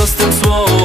prostym słowem.